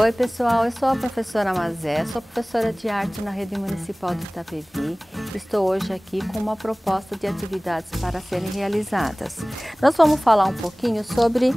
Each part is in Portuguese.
Oi pessoal, eu sou a professora Mazé, sou professora de arte na rede municipal de Itapevi. Estou hoje aqui com uma proposta de atividades para serem realizadas. Nós vamos falar um pouquinho sobre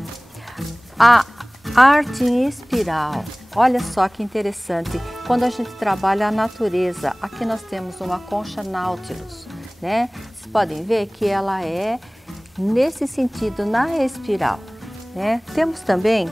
a arte em espiral. Olha só que interessante, quando a gente trabalha a natureza, aqui nós temos uma concha Nautilus, né? Vocês podem ver que ela é nesse sentido, na espiral, né? Temos também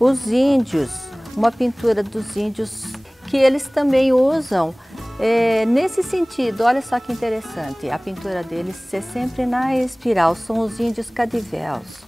os índios, uma pintura dos índios que eles também usam é, nesse sentido. Olha só que interessante, a pintura deles ser sempre na espiral, são os índios cadivéus.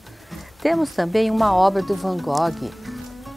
Temos também uma obra do Van Gogh.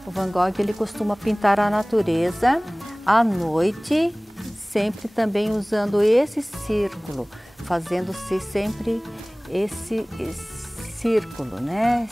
O Van Gogh ele costuma pintar a natureza à noite, sempre também usando esse círculo, fazendo-se sempre esse, esse círculo, né?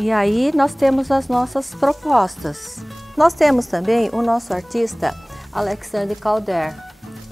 E aí nós temos as nossas propostas. Nós temos também o nosso artista Alexandre Calder,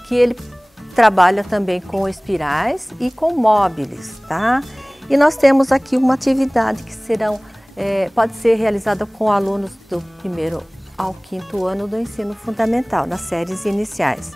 que ele trabalha também com espirais e com móveis, tá? E nós temos aqui uma atividade que serão, é, pode ser realizada com alunos do primeiro ao quinto ano do ensino fundamental, nas séries iniciais.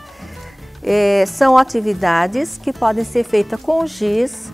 É, são atividades que podem ser feitas com giz,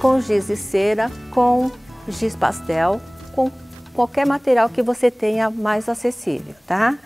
com giz e cera, com giz pastel, com qualquer material que você tenha mais acessível, tá?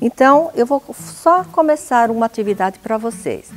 Então, eu vou só começar uma atividade para vocês.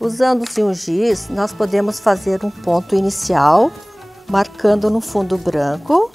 Usando-se um giz, nós podemos fazer um ponto inicial, marcando no fundo branco.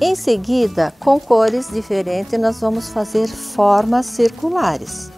Em seguida, com cores diferentes, nós vamos fazer formas circulares.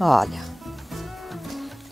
Olha,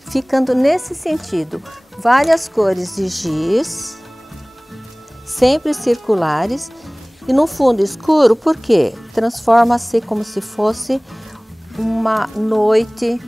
ficando nesse sentido, várias cores de giz, sempre circulares e no fundo escuro, porque transforma-se como se fosse uma noite,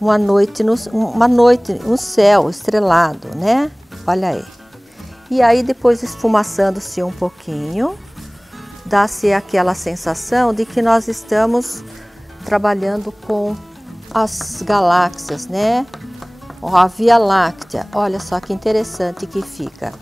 uma noite, no, uma noite, um céu estrelado, né? Olha aí. E aí depois esfumaçando-se um pouquinho, dá-se aquela sensação de que nós estamos trabalhando com as galáxias, né? A Via Láctea. Olha só que interessante que fica.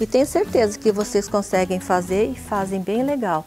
E tenho certeza que vocês conseguem fazer e fazem bem legal,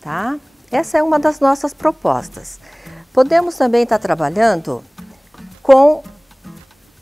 tá? Essa é uma das nossas propostas. Podemos também estar trabalhando com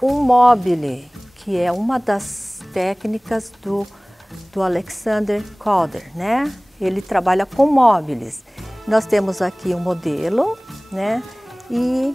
um mobile, que é uma das técnicas do, do Alexander Calder, né? Ele trabalha com móveis. Nós temos aqui um modelo, né? E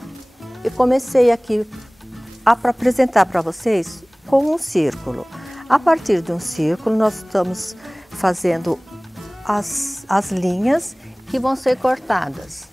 eu comecei aqui a apresentar para vocês com um círculo. A partir de um círculo, nós estamos fazendo as, as linhas que vão ser cortadas.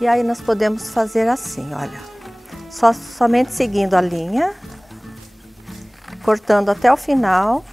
E aí nós podemos fazer assim, olha. Só, somente seguindo a linha, cortando até o final.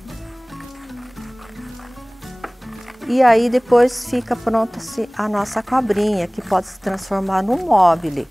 E aí depois fica pronta a nossa cobrinha, que pode se transformar num móvel,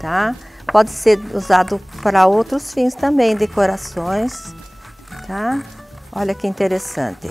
tá? Pode ser usado para outros fins também, decorações tá? Olha que interessante.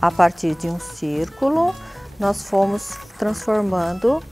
A partir de um círculo, nós fomos transformando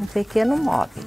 um pequeno móvel.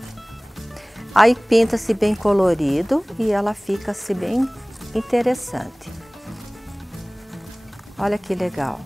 Aí pinta-se bem colorido e ela fica-se bem interessante. Olha que legal.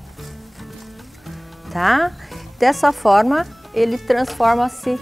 Tá? Dessa forma, ele transforma-se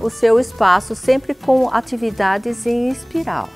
o seu espaço sempre com atividades em espiral.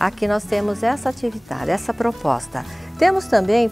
Aqui nós temos essa atividade, essa proposta. Temos também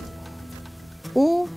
um,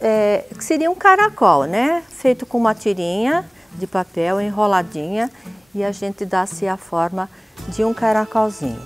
é, que seria um caracol, né? Feito com uma tirinha de papel enroladinha e a gente dá-se a forma de um caracolzinho.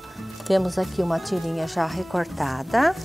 Temos aqui uma tirinha já recortada.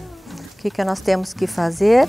O que, que nós temos que fazer?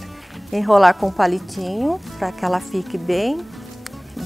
Enrolar com palitinho para que ela fique bem,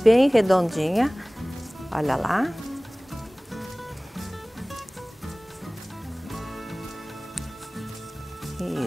bem redondinha. Olha lá.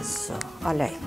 Isso, olha aí.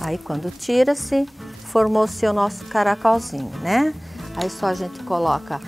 Aí quando tira-se, formou-se o nosso caracolzinho, né? Aí só a gente coloca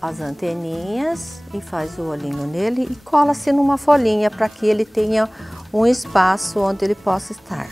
as anteninhas e faz o olhinho nele e cola-se numa folhinha para que ele tenha um espaço onde ele possa estar.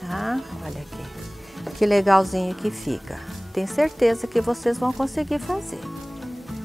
Tá? Olha aqui. Que legalzinho que fica. Tenho certeza que vocês vão conseguir fazer.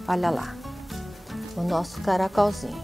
Olha lá. O nosso caracolzinho.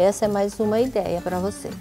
Essa é mais uma ideia para vocês.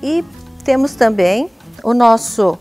E temos também o nosso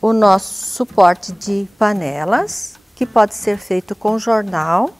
o nosso suporte de panelas, que pode ser feito com jornal,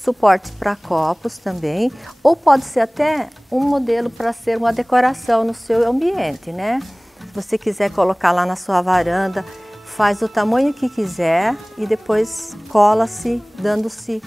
suporte para copos também, ou pode ser até um modelo para ser uma decoração no seu ambiente, né? Se você quiser colocar lá na sua varanda, faz o tamanho que quiser e depois cola-se, dando-se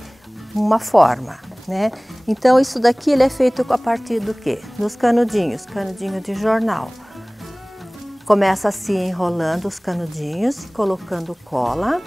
uma forma, né? Então isso daqui ele é feito a partir do quê? Dos canudinhos, canudinho de jornal. Começa assim enrolando os canudinhos, colocando cola,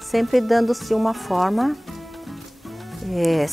sempre dando-se uma forma é,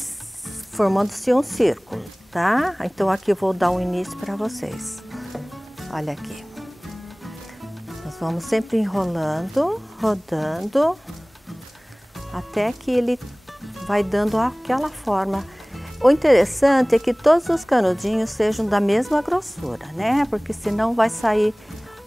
formando-se um círculo, tá? Então aqui eu vou dar um início para vocês. Olha aqui. Nós vamos sempre enrolando, rodando, até que ele vai dando aquela forma. O interessante é que todos os canudinhos sejam da mesma grossura, né? Porque senão vai sair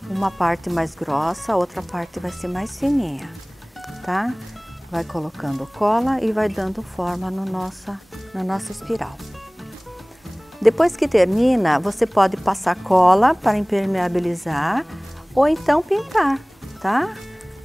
uma parte mais grossa, a outra parte vai ser mais fininha, tá? vai colocando cola e vai dando forma no nossa, na nossa espiral. Depois que termina, você pode passar cola para impermeabilizar ou então pintar, tá?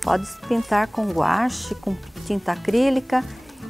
Pode pintar com guache, com tinta acrílica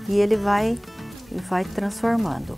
e ele vai, vai transformando.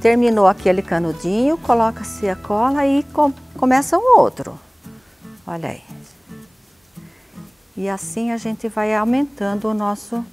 Terminou aquele canudinho, coloca-se a cola e com, começa um outro. Olha aí. E assim a gente vai aumentando o nosso,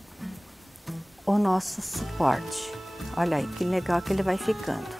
o nosso suporte. Olha aí que legal que ele vai ficando.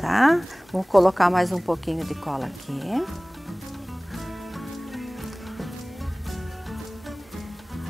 Tá? Vamos colocar mais um pouquinho de cola aqui.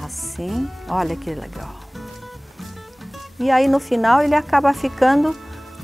Assim, olha que legal. E aí no final ele acaba ficando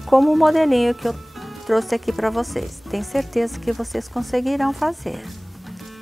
como o modelinho que eu trouxe aqui para vocês. Tenho certeza que vocês conseguirão fazer,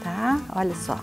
tá? Olha só.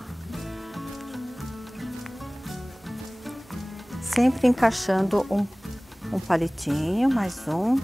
sempre encaixando um, um palitinho, mais um,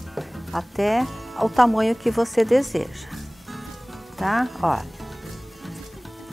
até o tamanho que você deseja, tá? Olha.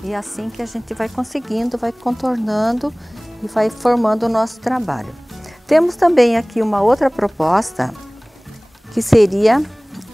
E assim que a gente vai conseguindo, vai contornando e vai formando o nosso trabalho. Temos também aqui uma outra proposta, que seria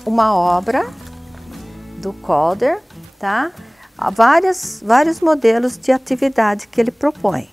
uma obra do Calder, tá? Há várias, vários modelos de atividade que ele propõe.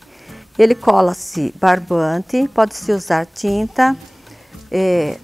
Ele cola-se barbante, pode-se usar tinta, é,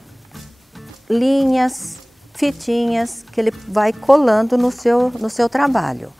linhas, fitinhas que ele vai colando no seu, no seu trabalho.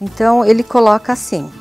Então ele coloca assim,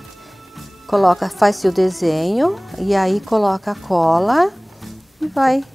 coloca, faz-se o desenho e aí coloca a cola e vai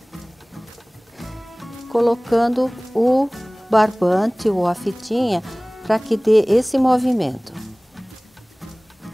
colocando o barbante ou a fitinha para que dê esse movimento,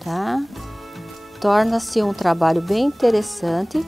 tá? torna-se um trabalho bem interessante,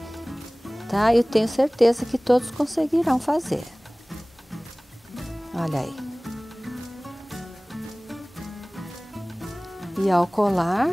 tá? Eu tenho certeza que todos conseguirão fazer. Olha aí. E ao colar,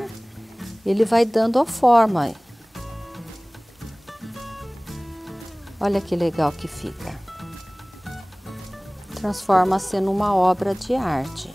ele vai dando a forma. Olha que legal que fica. Transforma-se numa obra de arte.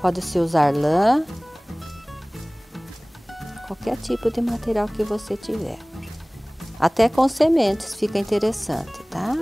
Pode-se usar lã, qualquer tipo de material que você tiver. Até com sementes fica interessante, tá?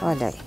Olha aí.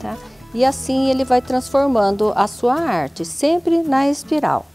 Tá? E assim ele vai transformando a sua arte, sempre na espiral.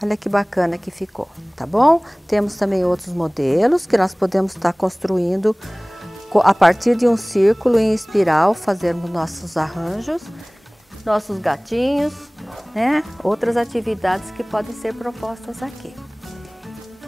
Olha que bacana que ficou, tá bom? Temos também outros modelos que nós podemos estar construindo a partir de um círculo em espiral, fazermos nossos arranjos, nossos gatinhos, né? Outras atividades que podem ser propostas aqui.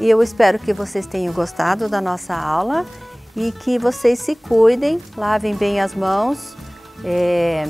E eu espero que vocês tenham gostado da nossa aula e que vocês se cuidem, lavem bem as mãos, é,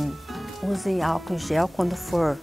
usem álcool em gel quando for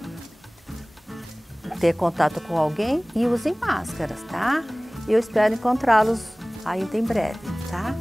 ter contato com alguém e usem máscaras, tá? Eu espero encontrá-los ainda em breve, tá?